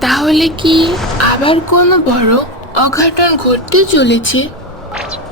তাহলে কি আবার কোনো বড় অঘটন ঘটতে চলেছে?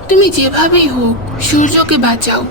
তুমি যেভাবেই হোক সূর্যকে বাঁচাও।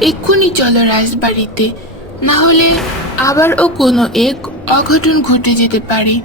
এক্ষুনি চলো রাজবাড়িতে। না হলে আবারও কোনো এক অঘটন ঘটে যেতে পারে।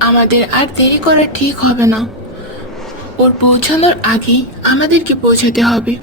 আমাদের আর দেরি করা ঠিক হবে না। ওর পৌঁছানোর আগেই আমাদেরকে পৌঁছাতে হবে।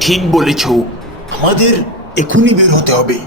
ঠিক বলেছ। আমাদের এখনই বের হতে হবে।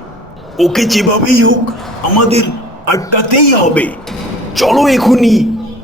ওকে যেভাবেই হোক, আমাদের আটকাতেই হবে। চলো এখনই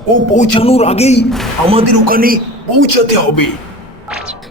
ও পৌঁছানোর আগেই আমাদের ওখানে পৌঁছাতে হবে।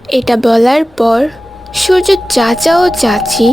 এটা বলার পর সূর্য চাচা ও চাচি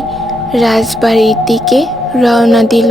রাজবাড়ির দিকে রওনা দিল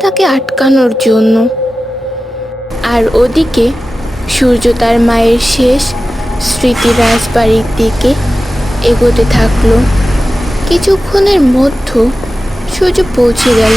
তাকে আটকানোর জন্য। আর ওদিকে সূর্য তার মায়ের শেষ স্মৃতি রাজবাড়ির দিকে এগোতে থাকল। কিছুক্ষণের মধ্যে সূর্য পৌঁছে গেল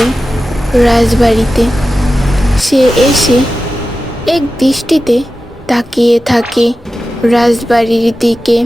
রাজবাড়িতে। সে এসে এক দৃষ্টিতে তাকিয়ে থাকে রাজবাড়ির দিকে।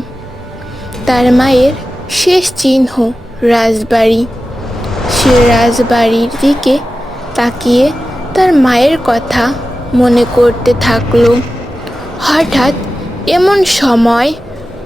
তার মায়ের শেষ চিহ্ন রাজবাড়ি। সে রাজবাড়ির দিকে তাকিয়ে তার মায়ের কথা মনে করতে থাকল। হঠাৎ এমন সময়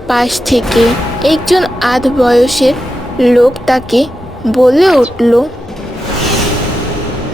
পাশ থেকে একজন আধ বয়সের লোক তাকে বলে উঠল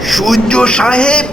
সূর্য সাহেব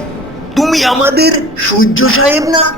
তুমি আমাদের সূর্য সাহেব না?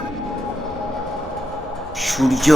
সূর্য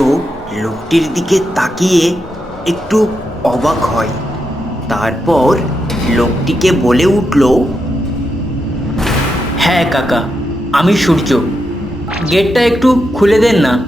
লোকটির দিকে তাকিয়ে একটু অবাক হয়। তারপর লোকটিকে বলে উঠল হ্যাঁ কাকা আমি সূর্য। গেটটা একটু খুলে দেন না।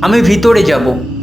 আমি ভিতরে যাব।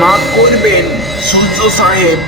মাফ করবেন সূর্য সাহেব,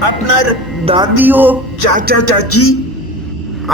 আপনার দাদি ও চাচা চাচি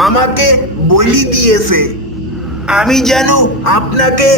আমাকে বলি দিয়েছে। আমি যেন আপনাকে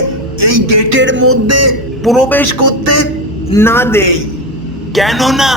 এই গেটের মধ্যে প্রবেশ করতে না দেই। কেননা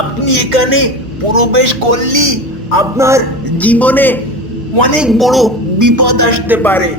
আপনি এখানে প্রবেশ করলেই আপনার জীবনে অনেক বড় বিপদ আসতে পারে।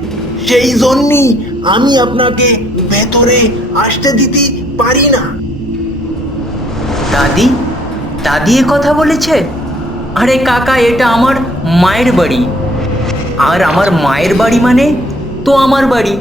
সেই জন্যই আমি আপনাকে ভেতরে আসতে দিতে পারি না। দাদি? দাদি এ কথা বলেছে? আরে কাকা, এটা আমার মায়ের বাড়ি। আর আমার মায়ের বাড়ি মানে তো আমার বাড়ি।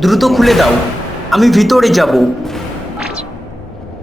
দ্রুত খুলে দাও, আমি ভিতরে যাব।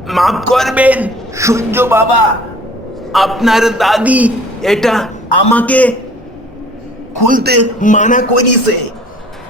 মাফ করবেন, সূর্য বাবা। আপনার দাদি এটা আমাকে খুলতে মানা করিছে।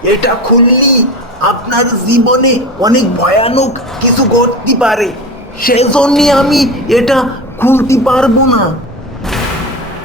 এটা খুললি আপনার জীবনে অনেক ভয়ানক কিছু ঘটতে পারে। সেজন্য আমি এটা খুলতে পারব না।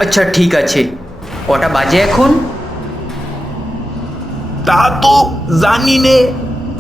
আচ্ছা ঠিক আছে। কটা বাজে এখন? তা তো জানি নে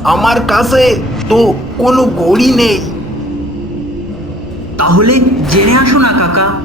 আমার কাছে তো কোনো ঘড়ি নেই। তাহলে জেনে আসো না কাকা।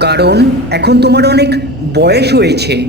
কারণ এখন তোমার অনেক বয়স হয়েছে।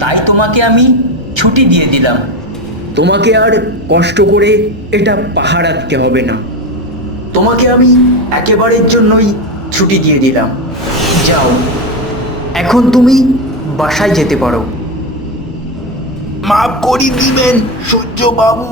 তাই তোমাকে আমি ছুটি দিয়ে দিলাম। তোমাকে আর কষ্ট করে এটা পাহারা দিতে হবে না। তোমাকে আমি একেবারের জন্যই ছুটি দিয়ে দিলাম। যাও, এখন তুমি বাসায় যেতে পারো। মাফ করি দিবেন সূর্য বাবু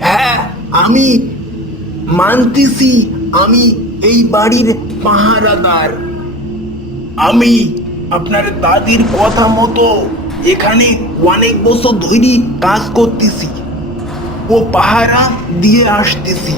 হ্যাঁ আমি মানতেছি আমি এই বাড়ির পাহারাদার। আমি আপনার দাদির কথা মতো এখানে অনেক বছর ধরে কাজ করতেছি। ও পাহারা দিয়ে আসতেছি।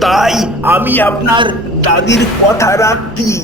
তাই আমি আপনার দাদির কথা রাখতি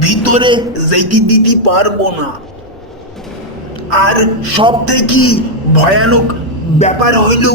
ভিতরে যেতে দিতে পারব না। আর সব থেকে ভয়ানক ব্যাপার হইল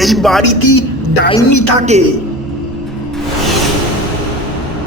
এই বাড়িতে ডাইনি থাকে।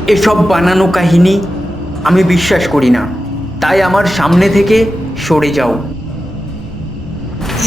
এসব বানানো কাহিনী আমি বিশ্বাস করি না। তাই আমার সামনে থেকে সরে যাও।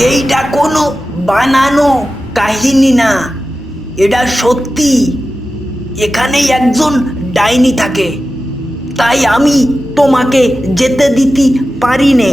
এইটা কোনো বানানো কাহিনী না। এটা সত্যি। এখানেই একজন ডাইনি থাকে। তাই আমি তোমাকে যেতে দিতে পারি নে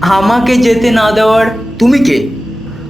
আমাকে যেতে না দেওয়ার তুমি কে?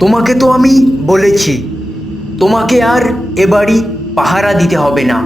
তোমাকে তো আমি বলেছি। তোমাকে আর এ বাড়ি পাহারা দিতে হবে না।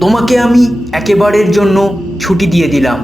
তোমাকে আমি একেবারের জন্য ছুটি দিয়ে দিলাম।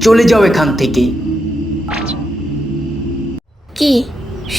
চলে যাও এখান থেকে। কি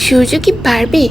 সূর্য কি পারবে?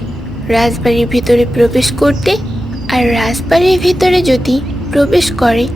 রাজবাড়ির ভিতরে প্রবেশ করতে আর রাজবাড়ির ভিতরে যদি প্রবেশ করে,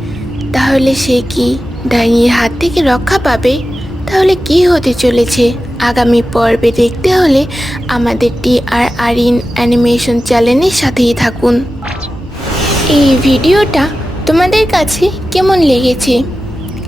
তাহলে সে কি ডাইনির হাত থেকে রক্ষা পাবে? তাহলে কি হতে চলেছে? আগামী পর্বে দেখতে হলে আমাদের টি আর আরিন অ্যানিমেশন চ্যানেলের সাথেই থাকুন। এই ভিডিওটা তোমাদের কাছে কেমন লেগেছে?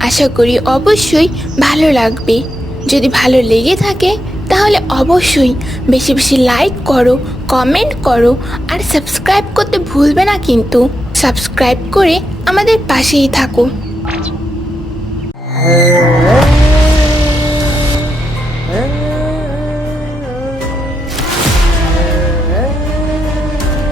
আশা করি অবশ্যই ভালো লাগবে। যদি ভালো লেগে থাকে তাহলে অবশ্যই বেশি বেশি লাইক করো কমেন্ট করো আর সাবস্ক্রাইব করতে ভুলবে না কিন্তু। সাবস্ক্রাইব করে আমাদের পাশেই থাকো।